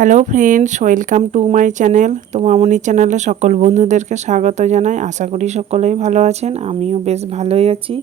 Hello friends welcome to my channel তো মামনি চ্যানেলে সকল বন্ধুদেরকে স্বাগত জানাই। আশা করি সকলেই ভালো আছেন, আমিও বেশ ভালোই আছি।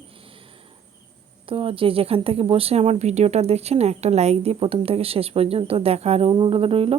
তো যে যেখান থেকে বসে আমার ভিডিওটা দেখছেন, একটা লাইক দিয়ে প্রথম থেকে শেষ পর্যন্ত দেখার অনুরোধ রইল।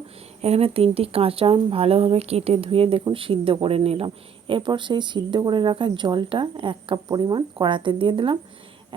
এখানে তিনটি কাঁচা আম ভালোভাবে কেটে ধুয়ে দেখুন, সিদ্ধ করে নিলাম। এরপর সেই সিদ্ধ করে রাখা জলটা এক কাপ পরিমাণ কড়াতে দিয়ে দিলাম,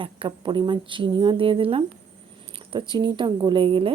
এক কাপ পরিমাণ চিনিও দিয়ে দিলাম। তো চিনিটা গলে গেলে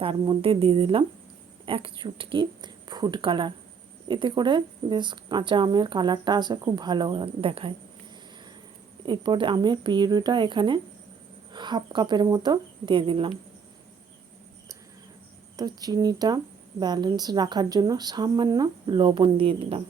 তার মধ্যে দিয়ে দিলাম এক চুটকি ফুড কালার এতে করে বেশ কাঁচা আমের কালারটা আসে, খুব ভালো দেখায়। এরপর আমের পিউরিটা এখানে হাফ কাপের মতো দিয়ে দিলাম। তো চিনিটা ব্যালেন্স রাখার জন্য সামান্য লবণ দিয়ে দিলাম।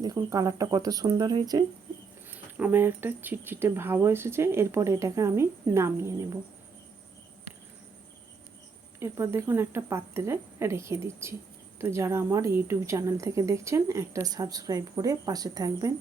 দেখুন কালারটা কত সুন্দর হয়েছে। আমার একটা চিটচিটে ভাবও এসেছে। এরপর এটাকে আমি নামিয়ে নেব। এরপর দেখুন একটা পাত্রে রেখে দিচ্ছি। তো যারা আমার ইউটিউব চ্যানেল থেকে দেখছেন, একটা সাবস্ক্রাইব করে পাশে থাকবেন।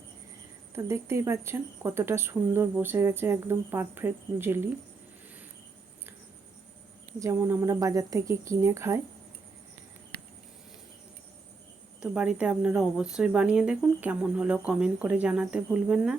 তো দেখতেই পাচ্ছেন কতটা সুন্দর বসে গেছে একদম পারফেক্ট জেলি। যেমন আমরা বাজার থেকে কিনে খাই। তো বাড়িতে আপনারা অবশ্যই বানিয়ে দেখুন, কেমন হলো কমেন্ট করে জানাতে ভুলবেন না।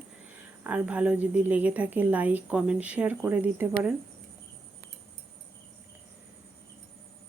আর ভালো যদি লেগে থাকে লাইক কমেন্ট শেয়ার করে দিতে পারেন।